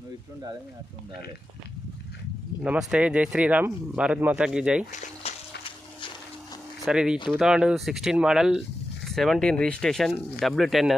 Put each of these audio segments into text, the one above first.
నువ్వు ఇట్లుండాలి నేను నమస్తే జై శ్రీరామ్. భారత్ మాతాకి జై. సార్ ఇది two thousand sixteen model seventeen registration W ten.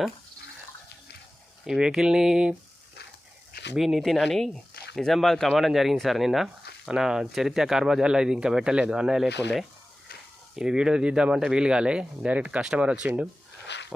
ఈ వెహికల్ని బి నితిన్ అని నిజామాబాద్ కమాడం జరిగింది సార్ నిన్న. మన చరిత్ర కార్బాజాల్లో ఇది ఇంకా పెట్టలేదు అన్నయ్య లేకుండే. ఇది వీడియో తీద్దామంటే వీలు కాలే. డైరెక్ట్ కస్టమర్ వచ్చిండు.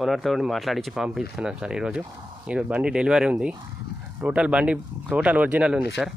ఓనర్తో మాట్లాడించి పంపిస్తున్నాను సార్ ఈరోజు. ఈరోజు బండి డెలివరీ ఉంది. టోటల్ బండి టోటల్ ఒరిజినల్ ఉంది సార్.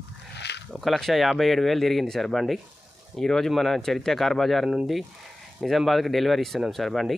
ఒక లక్ష యాభై ఏడు వేలు తిరిగింది సార్ బండి. ఈరోజు మన చరిత్ర కార్ బజార్ నుండి నిజామాబాద్కి డెలివరీ ఇస్తున్నాం సార్ బండి.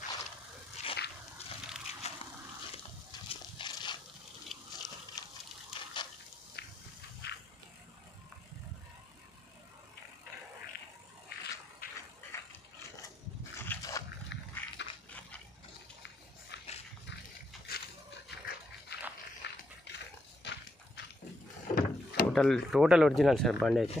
టోటల్ టోటల్ ఒరిజినల్ సార్ బండి అయితే.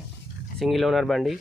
సింగిల్ ఓనర్ బండి.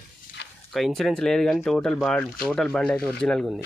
ఒక ఇన్సూరెన్స్ లేదు కానీ టోటల్ బా టోటల్ బండి అయితే ఒరిజినల్గా ఉంది.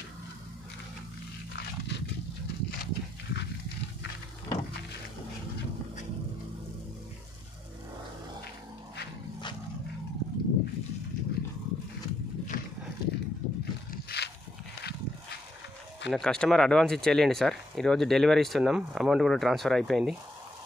నా కస్టమర్ అడ్వాన్స్ ఇచ్చేయండి సార్. ఈరోజు డెలివరీ ఇస్తున్నాం. అమౌంట్ కూడా ట్రాన్స్ఫర్ అయిపోయింది.